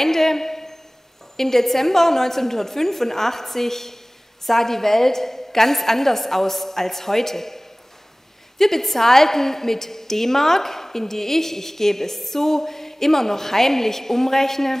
Gemeinde, im Dezember 1985 sah die Welt ganz anders aus als heute. Wir bezahlten mit D-Mark, in die ich, ich gebe es zu, immer noch heimlich umrechne.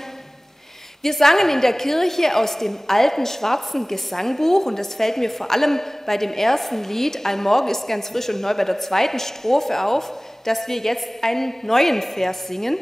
Wir sangen in der Kirche aus dem alten schwarzen Gesangbuch und das fällt mir vor allem bei dem ersten Lied Allmorgen ist ganz frisch und neu bei der zweiten Strophe auf, dass wir jetzt einen neuen Vers singen.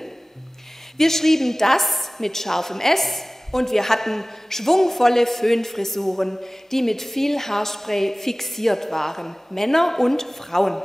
Wir schrieben das mit scharfem S und wir hatten schwungvolle Föhnfrisuren, die mit viel Haarspray fixiert waren, Männer und Frauen.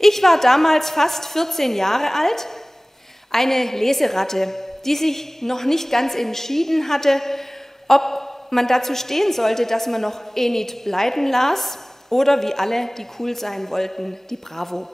Ich war damals fast 14 Jahre alt, eine Leseratte, die sich noch nicht ganz entschieden hatte, ob man dazu stehen sollte, dass man noch Enid Blyton las oder wie alle, die cool sein wollten, die Bravo.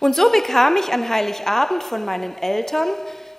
Und so bekam ich an Heiligabend von meinen Eltern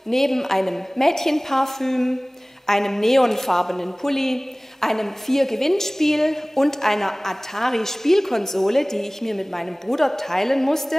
neben einem Mädchenparfüm, einem neonfarbenen Pulli, einem Vier-Gewinnspiel und einer Atari-Spielkonsole, die ich mir mit meinem Bruder teilen musste,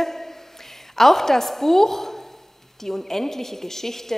auch das Buch Die unendliche Geschichte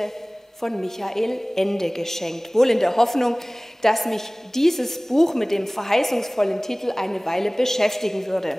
von Michael Ende geschenkt, wohl in der Hoffnung, dass mich dieses Buch mit dem verheißungsvollen Titel eine Weile beschäftigen würde.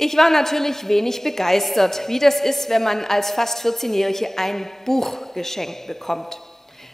Ich war natürlich wenig begeistert, wie das ist, wenn man als fast 14-Jährige ein Buch geschenkt bekommt.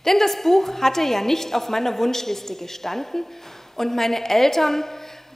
Denn das Buch hatte ja nicht auf meiner Wunschliste gestanden und meine Eltern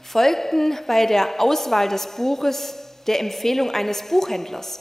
folgten bei der Auswahl des Buches der Empfehlung eines Buchhändlers,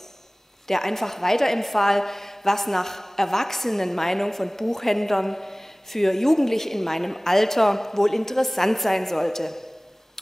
der einfach weiterempfahl, was nach Erwachsenenmeinung von Buchhändlern für Jugendliche in meinem Alter wohl interessant sein sollte.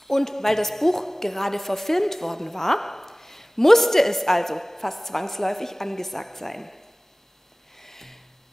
Und weil das Buch gerade verfilmt worden war, musste es also fast zwangsläufig angesagt sein.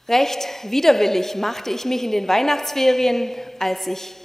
Recht widerwillig machte ich mich in den Weihnachtsferien, als ich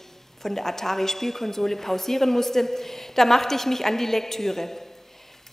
von der Atari-Spielkonsole pausieren musste, da machte ich mich an die Lektüre.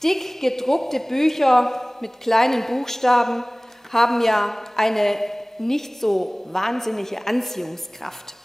Dick gedruckte Bücher mit kleinen Buchstaben haben ja eine nicht so wahnsinnige Anziehungskraft.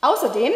Außerdem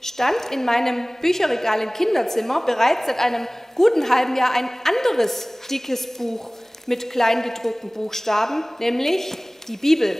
stand in meinem Bücherregal im Kinderzimmer bereits seit einem guten halben Jahr ein anderes dickes Buch mit kleingedruckten Buchstaben, nämlich die Bibel.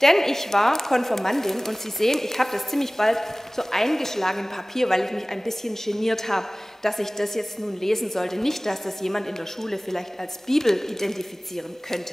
Denn ich war Konformandin und Sie sehen, ich habe das ziemlich bald so eingeschlagen im Papier, weil ich mich ein bisschen geniert habe, dass ich das jetzt nun lesen sollte. Nicht, dass das jemand in der Schule vielleicht als Bibel identifizieren könnte.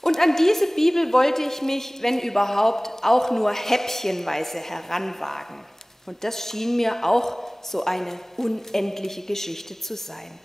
Und an diese Bibel wollte ich mich, wenn überhaupt, auch nur häppchenweise heranwagen. Und das schien mir auch so eine unendliche Geschichte zu sein.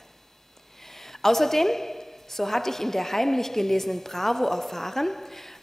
Außerdem, so hatte ich in der heimlich gelesenen Bravo erfahren,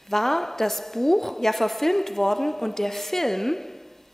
war das Buch ja verfilmt worden und der Film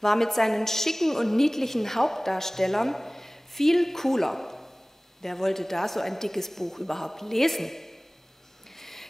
war mit seinen schicken und niedlichen Hauptdarstellern viel cooler. Wer wollte da so ein dickes Buch überhaupt lesen?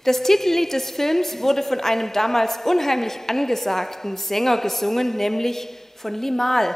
Das Titellied des Films wurde von einem damals unheimlich angesagten Sänger gesungen, nämlich von Limal.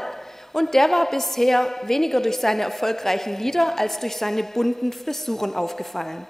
Und der war bisher weniger durch seine erfolgreichen Lieder als durch seine bunten Frisuren aufgefallen.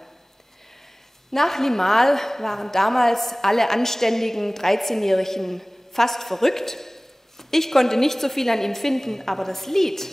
Nach Limal waren damals alle anständigen 13-Jährigen fast verrückt. Ich konnte nicht so viel an ihm finden, aber das Lied,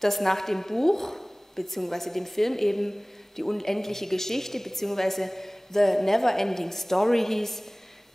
das nach dem Buch bzw. dem Film eben die unendliche Geschichte bzw. The Never Ending Story hieß,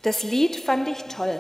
das Lied fand ich toll.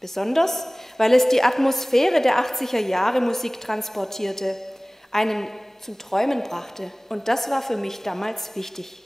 Besonders, weil es die Atmosphäre der 80er Jahre Musik transportierte, einen zum Träumen brachte. Und das war für mich damals wichtig.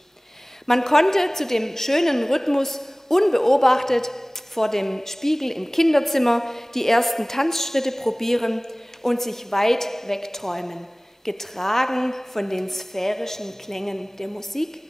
Man konnte zu dem schönen Rhythmus unbeobachtet vor dem Spiegel im Kinderzimmer die ersten Tanzschritte probieren und sich weit wegträumen, getragen von den sphärischen Klängen der Musik,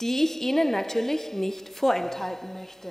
die ich Ihnen natürlich nicht vorenthalten möchte.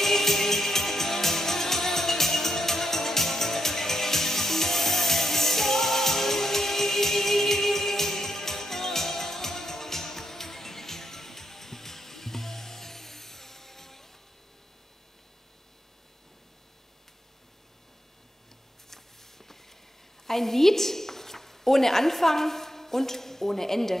Ohne Anfang und ohne Ende.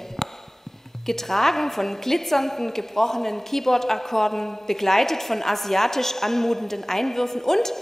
Getragen von glitzernden, gebrochenen Keyboard-Akkorden, begleitet von asiatisch anmutenden Einwürfen und,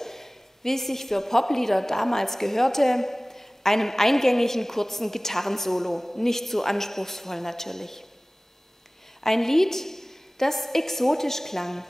wie es sich für Poplieder damals gehörte, einem eingängigen kurzen Gitarrensolo, nicht so anspruchsvoll natürlich. Ein Lied, das exotisch klang,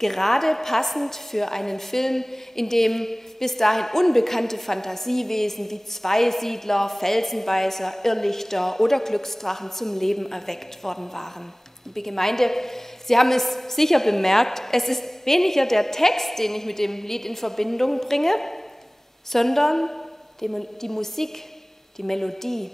gerade passend für einen Film, in dem bis dahin unbekannte Fantasiewesen wie Zweisiedler, Felsenbeißer, Irrlichter oder Glücksdrachen zum Leben erweckt worden waren. Die Gemeinde, Sie haben es sicher bemerkt, es ist weniger der Text, den ich mit dem Lied in Verbindung bringe, sondern die Musik, die Melodie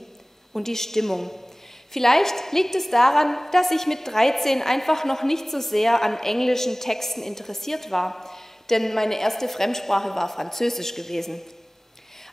und die Stimmung. Vielleicht liegt es daran, dass ich mit 13 einfach noch nicht so sehr an englischen Texten interessiert war, denn meine erste Fremdsprache war Französisch gewesen.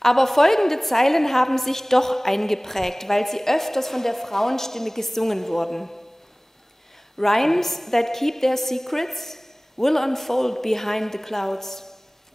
Aber folgende Zeilen haben sich doch eingeprägt, weil sie öfters von der Frauenstimme gesungen wurden. Rhymes that keep their secrets will unfold behind the clouds,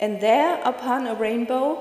and there upon a rainbow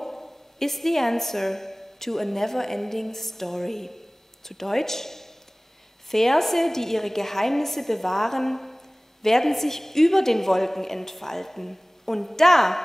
is the answer to a never-ending story. Zu Deutsch, Verse, die ihre Geheimnisse bewahren, werden sich über den Wolken entfalten. Und da,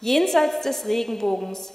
jenseits des Regenbogens,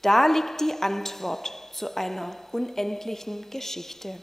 da liegt die Antwort zu einer unendlichen Geschichte.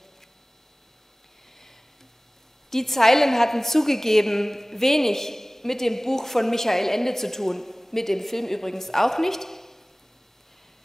Die Zeilen hatten zugegeben wenig mit dem Buch von Michael Ende zu tun, mit dem Film übrigens auch nicht,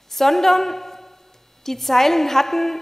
sondern die Zeilen hatten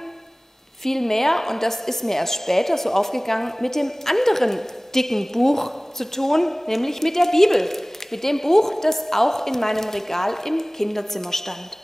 Vielmehr, und das ist mir erst später so aufgegangen, mit dem anderen dicken Buch zu tun, nämlich mit der Bibel, mit dem Buch, das auch in meinem Regal im Kinderzimmer stand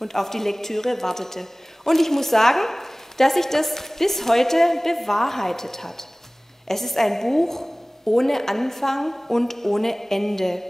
und auf die Lektüre wartete. Und ich muss sagen, dass sich das bis heute bewahrheitet hat. Es ist ein Buch ohne Anfang und ohne Ende,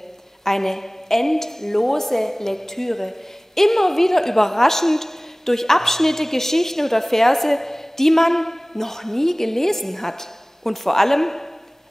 eine endlose Lektüre, immer wieder überraschend durch Abschnitte, Geschichten oder Verse, die man noch nie gelesen hat und vor allem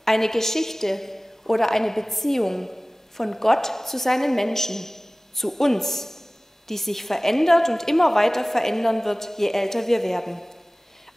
eine Geschichte oder eine Beziehung von Gott zu seinen Menschen, zu uns, die sich verändert und immer weiter verändern wird, je älter wir werden.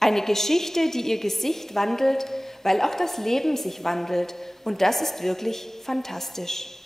Eine Geschichte, die ihr Gesicht wandelt, weil auch das Leben sich wandelt und das ist wirklich fantastisch.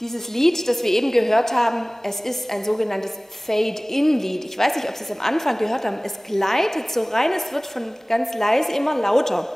Dieses Lied, das wir eben gehört haben, es ist ein sogenanntes Fade-in-Lied. Ich weiß nicht, ob Sie es am Anfang gehört haben. Es gleitet so rein, es wird von ganz leise immer lauter.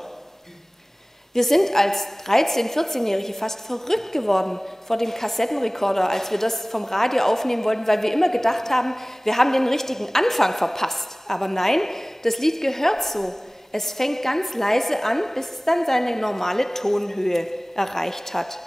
Wir sind als 13-, 14-Jährige fast verrückt geworden vor dem Kassettenrekorder, als wir das vom Radio aufnehmen wollten, weil wir immer gedacht haben, wir haben den richtigen Anfang verpasst. Aber nein, das Lied gehört so. Es fängt ganz leise an, bis es dann seine normale Tonhöhe erreicht hat.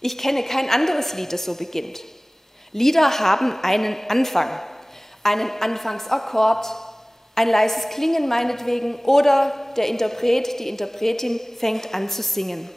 Ich kenne kein anderes Lied, das so beginnt. Lieder haben einen Anfang, einen Anfangsakkord, ein leises Klingen meinetwegen oder der Interpret, die Interpretin fängt an zu singen.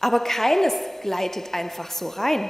Aber keines gleitet einfach so rein.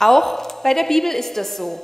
Auch bei der Bibel ist das so.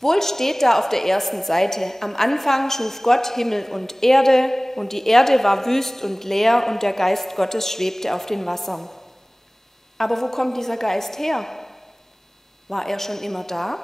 Wohl steht da auf der ersten Seite, am Anfang schuf Gott Himmel und Erde, und die Erde war wüst und leer, und der Geist Gottes schwebte auf den Wassern. Aber wo kommt dieser Geist her? War er schon immer da?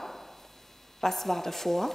Was war davor?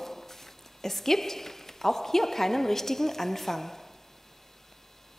Es gibt auch hier keinen richtigen Anfang.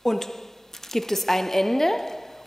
Und gibt es ein Ende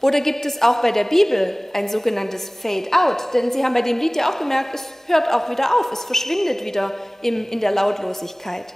oder gibt es auch bei der Bibel ein sogenanntes Fade-out? Denn Sie haben bei dem Lied ja auch gemerkt, es hört auch wieder auf, es verschwindet wieder im, in der Lautlosigkeit.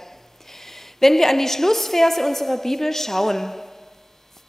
Wenn wir an die Schlussverse unserer Bibel schauen,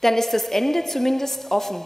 dann ist das Ende zumindest offen.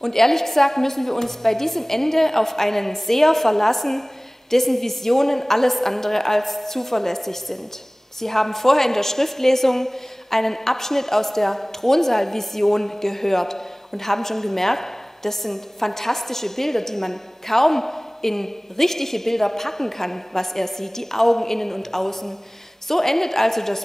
Und ehrlich gesagt müssen wir uns bei diesem Ende auf einen Seher verlassen, dessen Visionen alles andere als zuverlässig sind. Sie haben vorher in der Schriftlesung einen Abschnitt aus der Thronsaalvision gehört und haben schon gemerkt, das sind fantastische Bilder, die man kaum in richtige Bilder packen kann, was er sieht, die Augen innen und außen. So endet also das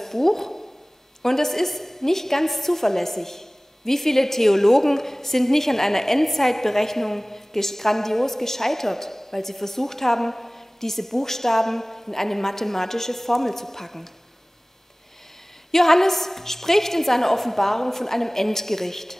Buch und es ist nicht ganz zuverlässig. Wie viele Theologen sind nicht an einer Endzeitberechnung grandios gescheitert, weil sie versucht haben, diese Buchstaben in eine mathematische Formel zu packen? Johannes spricht in seiner Offenbarung von einem Endgericht.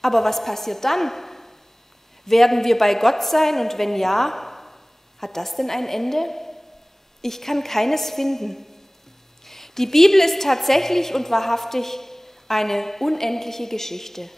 Aber was passiert dann? Werden wir bei Gott sein und wenn ja, Hat das denn ein Ende? Ich kann keines finden. Die Bibel ist tatsächlich und wahrhaftig eine unendliche Geschichte.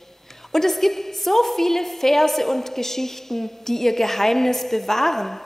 Und es gibt so viele Verse und Geschichten, die ihr Geheimnis bewahren.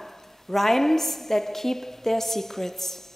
Rhymes that keep their secrets.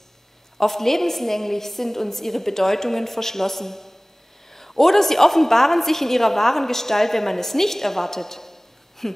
Oft lebenslänglich sind uns ihre Bedeutungen verschlossen. Oder sie offenbaren sich in ihrer wahren Gestalt, wenn man es nicht erwartet. Hm.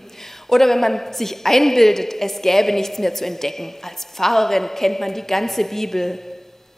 Oder wenn man sich einbildet, es gäbe nichts mehr zu entdecken. Als Pfarrerin kennt man die ganze Bibel.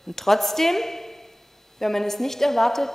Und trotzdem, wenn man es nicht erwartet,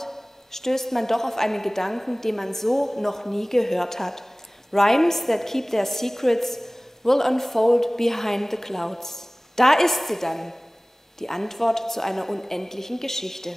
stößt man doch auf einen Gedanken, den man so noch nie gehört hat. Rhymes that keep their secrets will unfold behind the clouds. Da ist sie dann, die Antwort zu einer unendlichen Geschichte.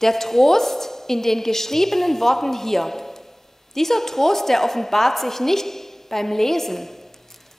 Der Trost in den geschriebenen Worten hier, dieser Trost, der offenbart sich nicht beim Lesen,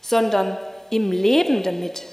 sondern im Leben damit.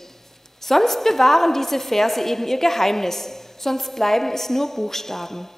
Sonst bewahren diese Verse eben ihr Geheimnis, sonst bleiben es nur Buchstaben.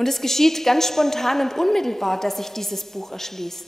Und es geschieht ganz spontan und unmittelbar, dass sich dieses Buch erschließt.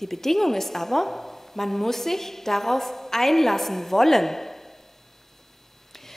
Die Bedingung ist aber, man muss sich darauf einlassen wollen.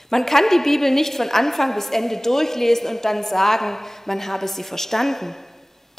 Man kann die Bibel nicht von Anfang bis Ende durchlesen und dann sagen, man habe sie verstanden.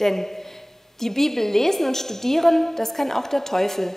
Denn die Bibel lesen und studieren, das kann auch der Teufel.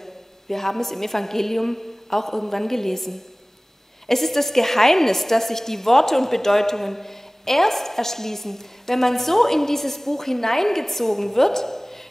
Wir haben es im Evangelium auch irgendwann gelesen. Es ist das Geheimnis, dass sich die Worte und Bedeutungen erst erschließen, wenn man so in dieses Buch hineingezogen wird,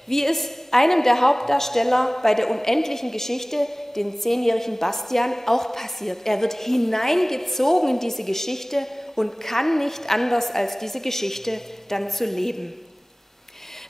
wie es einem der Hauptdarsteller bei der unendlichen Geschichte, den zehnjährigen Bastian, auch passiert. Er wird hineingezogen in diese Geschichte und kann nicht anders als diese Geschichte dann zu leben.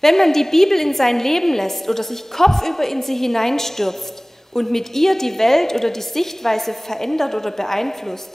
Wenn man die Bibel in sein Leben lässt oder sich kopfüber in sie hineinstürzt und mit ihr die Welt oder die Sichtweise verändert oder beeinflusst,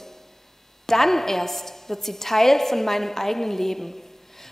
dann erst wird sie Teil von meinem eigenen Leben.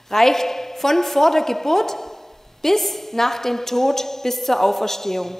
Reicht von vor der Geburt bis nach dem Tod, bis zur Auferstehung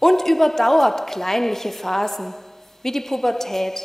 und überdauert kleinliche Phasen wie die Pubertät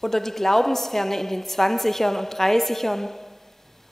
oder die Glaubensferne in den 20ern und 30ern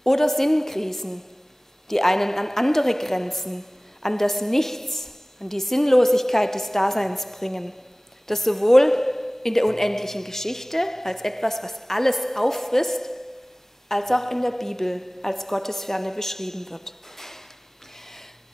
oder Sinnkrisen, die einen an andere Grenzen, an das Nichts, an die Sinnlosigkeit des Daseins bringen, das sowohl in der unendlichen Geschichte als etwas, was alles auffrisst, als auch in der Bibel als Gottesferne beschrieben wird.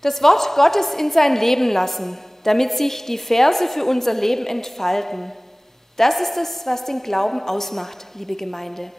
Das Wort Gottes in sein Leben lassen, damit sich die Verse für unser Leben entfalten, das ist es, was den Glauben ausmacht, liebe Gemeinde.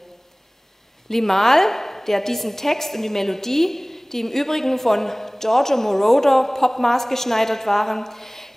Limal, der diesen Text und die Melodie, die im Übrigen von Giorgio Moroder Popmaß geschneidert waren,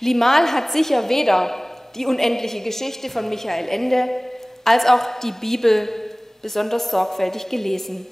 Limal hat sicher weder die unendliche Geschichte von Michael Ende als auch die Bibel besonders sorgfältig gelesen.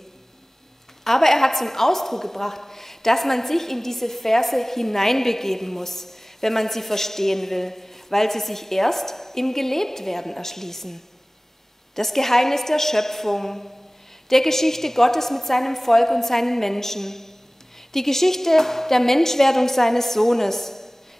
Aber er hat zum Ausdruck gebracht, dass man sich in diese Verse hineinbegeben muss, wenn man sie verstehen will, weil sie sich erst im Gelebtwerden erschließen. Das Geheimnis der Schöpfung, der Geschichte Gottes mit seinem Volk und seinen Menschen, die Geschichte der Menschwerdung seines Sohnes,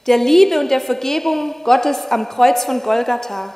der Liebe und der Vergebung Gottes am Kreuz von Golgatha,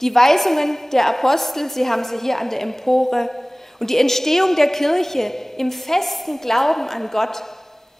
die Weisungen der Apostel, Sie haben sie hier an der Empore, und die Entstehung der Kirche im festen Glauben an Gott,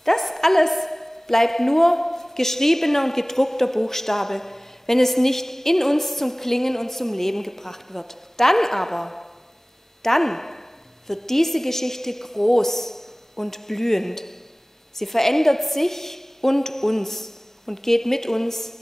das alles bleibt nur geschriebener und gedruckter Buchstabe, wenn es nicht in uns zum Klingen und zum Leben gebracht wird. Dann aber, dann wird diese Geschichte groß und blühend. Sie verändert sich und uns und geht mit uns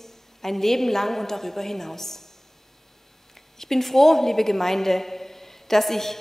ein Leben lang und darüber hinaus. Ich bin froh, liebe Gemeinde, dass ich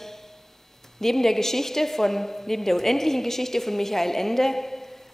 neben der Geschichte von, neben der unendlichen Geschichte von Michael Ende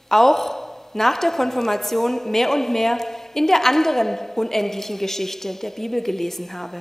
auch nach der Konfirmation mehr und mehr in der anderen unendlichen Geschichte der Bibel gelesen habe.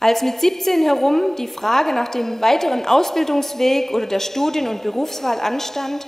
Als mit 17 herum die Frage nach dem weiteren Ausbildungsweg oder der Studien- und Berufswahl anstand,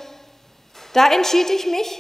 da entschied ich mich,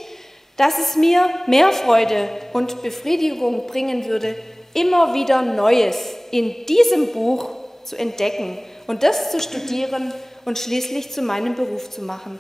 dass es mir mehr Freude und Befriedigung bringen würde, immer wieder Neues in diesem Buch zu entdecken und das zu studieren und schließlich zu meinem Beruf zu machen.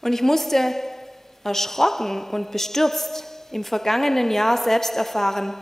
Und ich musste erschrocken und bestürzt im vergangenen Jahr selbst erfahren,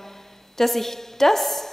dass ich das,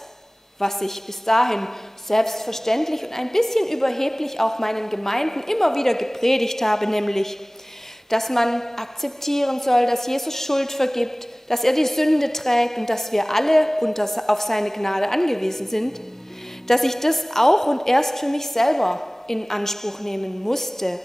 was ich bis dahin selbstverständlich und ein bisschen überheblich auch meinen Gemeinden immer wieder gepredigt habe, nämlich, dass man akzeptieren soll, dass Jesus Schuld vergibt, dass er die Sünde trägt und dass wir alle unter, auf seine Gnade angewiesen sind, dass ich das auch und erst für mich selber in Anspruch nehmen musste,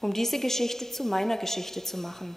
um diese Geschichte zu meiner Geschichte zu machen.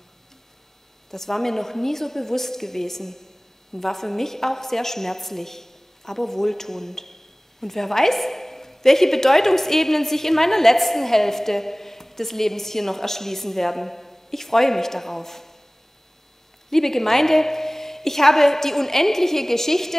Das war mir noch nie so bewusst gewesen und war für mich auch sehr schmerzlich, aber wohltuend. Und wer weiß, welche Bedeutungsebenen sich in meiner letzten Hälfte des Lebens hier noch erschließen werden. Ich freue mich darauf. Liebe Gemeinde, ich habe die unendliche Geschichte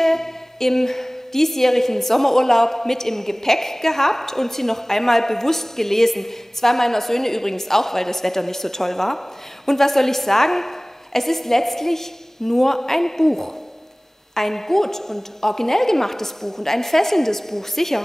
im diesjährigen Sommerurlaub mit im Gepäck gehabt und sie noch einmal bewusst gelesen. Zwei meiner Söhne übrigens auch, weil das Wetter nicht so toll war. Und was soll ich sagen? Es ist letztlich nur ein Buch. Ein gut und originell gemachtes Buch und ein fesselndes Buch, sicher.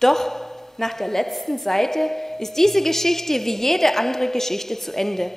Doch nach der letzten Seite ist diese Geschichte wie jede andere Geschichte zu Ende.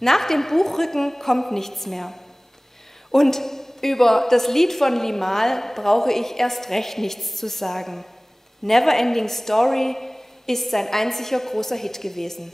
Nach dem Buchrücken kommt nichts mehr. Und über das Lied von Limal brauche ich erst recht nichts zu sagen. Never Ending Story ist sein einziger großer Hit gewesen.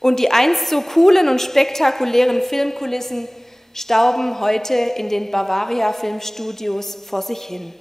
Und die einst so coolen und spektakulären Filmkulissen stauben heute in den Bavaria Filmstudios vor sich hin.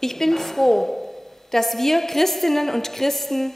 Ich bin froh, dass wir Christinnen und Christen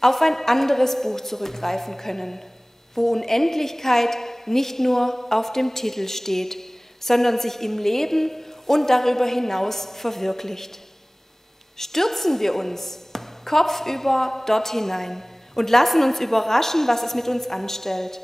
auf ein anderes Buch zurückgreifen können, wo Unendlichkeit nicht nur auf dem Titel steht, sondern sich im Leben und darüber hinaus verwirklicht. Stürzen wir uns kopfüber dort hinein und lassen uns überraschen, was es mit uns anstellt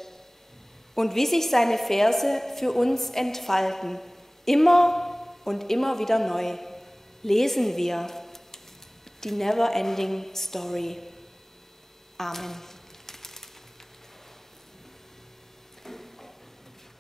und wie sich seine Verse für uns entfalten, immer und immer wieder neu. Lesen wir die Never-Ending Story. Amen.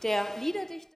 Der Liederdichter